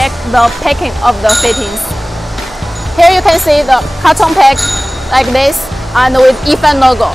check the packing of the fittings. Here you can see the carton pack like this and with Ifan logo.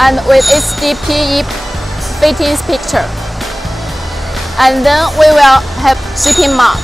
And with HDPE fittings picture. And then we will have shipping mark.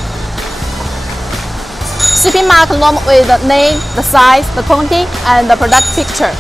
Shipping mark along with the name, the size, the quantity, and the product picture.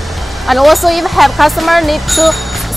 And also if have customer need to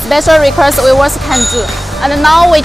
special request, we also can do. And now we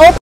open